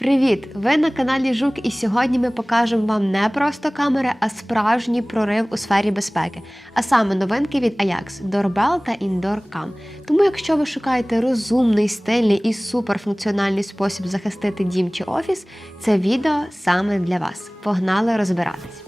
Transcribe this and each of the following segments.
Привіт! Ви на каналі Жук, і сьогодні ми покажемо вам не просто камери, а справжній прорив у сфері безпеки, а саме новинки від Ajax Doorbell та Indoor Cam. Тому, якщо ви шукаєте розумний, стильний і суперфункціональний спосіб захистити дім чи офіс, це відео саме для вас. Погнали розбиратись!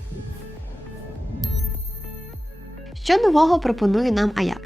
Що нового пропонує нам Ajax?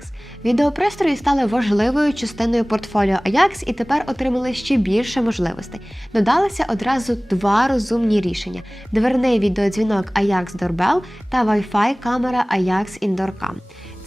Відеопристрої стали важливою частиною портфоліо Ajax і тепер отримали ще більше можливостей. Додалися одразу два розумні рішення: дверний відеодзвінок Ajax Doorbell та Wi-Fi камера Ajax Indoor Cam.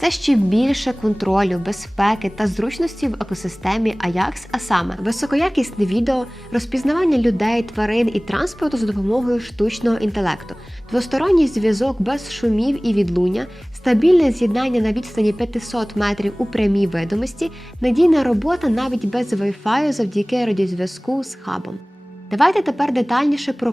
Це ще більше контролю, безпеки та зручності в екосистемі Ajax, а саме високоякісне відео, розпізнавання людей, тварин і транспорту за допомогою штучного інтелекту, двосторонній зв'язок без шумів і відлуння, стабільне з'єднання на відстані 500 метрів у прямій видимості, надійна робота навіть без Wi-Fi завдяки радіозв'язку з хабом. Давайте тепер детальніше про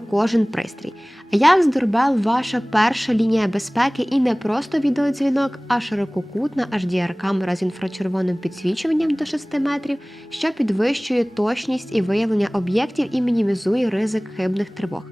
кожен пристрій. Ajax Doorbell – ваша перша лінія безпеки і не просто відеодзвінок, а ширококутна HDR-камера з інфрачервоним підсвічуванням до 6 метрів, що підвищує точність і виявлення об'єктів і мінімізує ризик хибних тривог.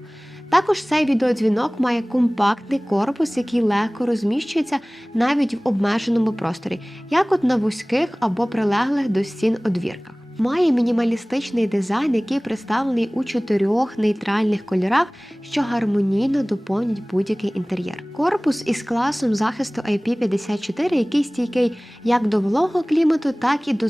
Також цей відеодзвінок має компактний корпус, який легко розміщується навіть в обмеженому просторі, як от на вузьких або прилеглих до стін одвірках. Має мінімалістичний дизайн, який представлений у чотирьох нейтральних кольорах, що гармонійно доповнять будь-який інтер'єр. Корпус із класом захисту IP54, який стійкий як до вологого клімату, так і до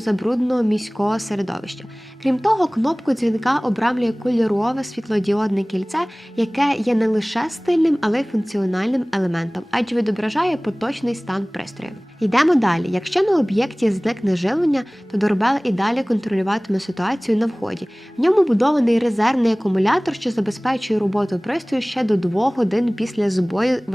забрудненого міського середовища. Крім того, кнопку дзвінка обрамлює кольорове світлодіодне кільце, яке є не лише стильним, але й функціональним елементом, адже відображає поточний стан пристрою. Йдемо далі. Якщо на об'єкті зникне живлення, то Дорбел і далі контролюватиме ситуацію на вході. В ньому будований резервний акумулятор, що забезпечує роботу пристрою ще до 2 годин після збою в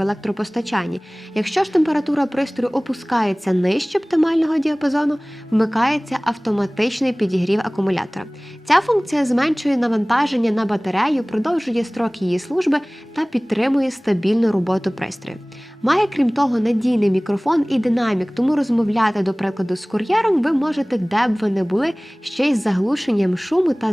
електропостачанні. Якщо ж температура пристрою опускається нижче оптимального діапазону, вмикається автоматичний підігрів акумулятора. Ця функція зменшує навантаження на батарею, продовжує строк її служби та підтримує стабільну роботу пристрою. Має, крім того, надійний мікрофон і динамік, тому розмовляти, до прикладу, з кур'єром ви можете, де б ви не були, ще й з заглушенням шуму та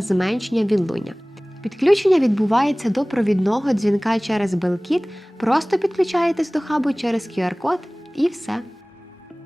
зменшенням відлуння. Підключення відбувається до провідного дзвінка через Belkit, просто підключаєтесь до хабу через QR-код і все.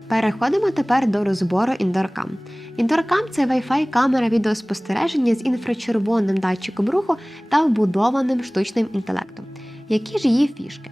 Переходимо тепер до розбору індоркам. Індоркам це Wi-Fi камера відеоспостереження з інфрачервоним датчиком руху та вбудованим штучним інтелектом. Які ж її фішки?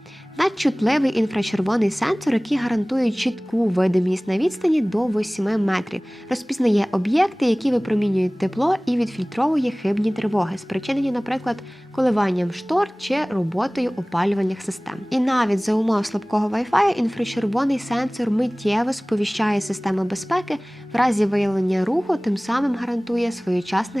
Надчутливий інфрачервоний сенсор, який гарантує чітку видимість на відстані до 8 метрів, розпізнає об'єкти, які випромінюють тепло і відфільтровує хибні тривоги, спричинені, наприклад, коливанням штор чи роботою опалювальних систем. І навіть за умов слабкого Wi-Fi інфрачервоний сенсор миттєво сповіщає систему безпеки в разі виявлення руху, тим самим гарантує своєчасне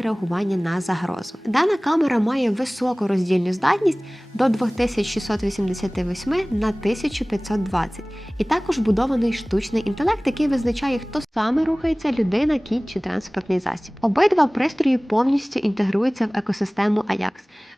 реагування на загрозу. Дана камера має високу роздільну здатність до 2688 на 1520 і також будований штучний інтелект, який визначає, хто саме рухається людина, кінь чи транспортний засіб. Обидва пристрої повністю інтегруються в екосистему Ajax.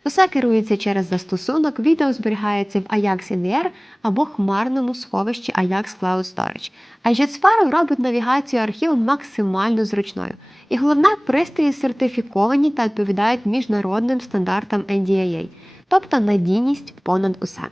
Усе керується через застосунок, відео зберігається в Ajax in або хмарному сховищі Ajax Cloud Storage. А JetSparrow робить навігацію архіву максимально зручною. І головне, пристрої сертифіковані та відповідають міжнародним стандартам NDAA, тобто надійність понад усе.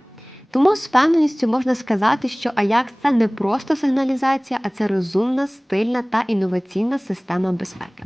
Тому з впевненістю можна сказати, що Ajax – це не просто сигналізація, а це розумна, стильна та інноваційна система безпеки.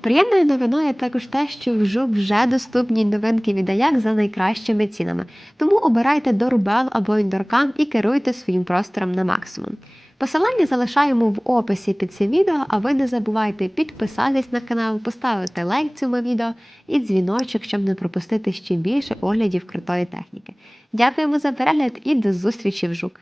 Приємною новиною також те, що в ЖУК вже доступні новинки від Ajax за найкращими цінами. Тому обирайте Doorbell або Indoorcam і керуйте своїм простором на максимум. Посилання залишаємо в описі під цим відео, а ви не забувайте підписатись на канал, поставити лайк цьому відео і дзвіночок, щоб не пропустити ще більше оглядів крутої техніки. Дякуємо за перегляд і до зустрічі в ЖУК!